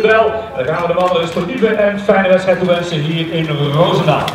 bel. Dan gaan we de mannen een sportieve en fijne wedstrijd toewensen hier in Roosendaal.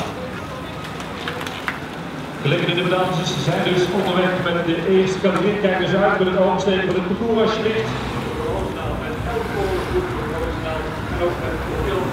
Gelukkig de medailles zijn dus onderweg met de eerste categorie. Kijk eens uit met het oversteken van het parcours alsjeblieft. Roosendaal met elk voorbeeld Roosendaal en ook met veel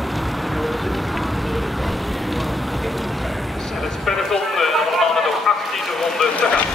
het peloton eh, allemaal met nog 18 ronden te gaan.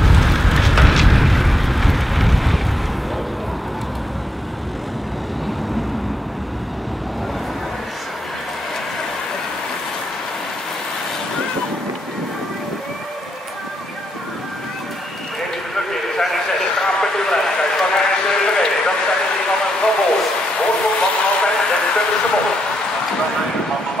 Er zijn er zes schapen tegelijk. Kijk, van hij is gereden. Dat zijn de drie mannen van Boos. Boos komt van altijd en de Pubberse Bos. Eén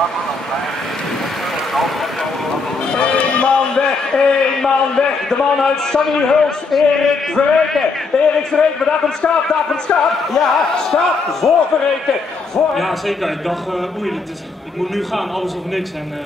man weg, één man weg. De man uit Sunny Hills, Erik Verreken. Erik Verreken, maar daar komt Schaap, daar komt Schaap. Ja, Schaap voor Verreken. Voor... Ja, zeker. Ik dacht, uh, oei, het is, ik moet nu gaan, alles of niks. En uh,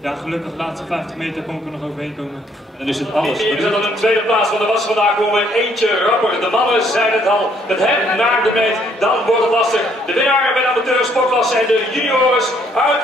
ja, gelukkig de laatste 50 meter kon ik er nog overheen komen. En is het alles. Die zit op de tweede plaats van de was vandaag komen eentje rapper. De mannen zijn het al. Met hem naar de meet, dan wordt het. De winnaar bij de amateur sportklasse en de juniors uit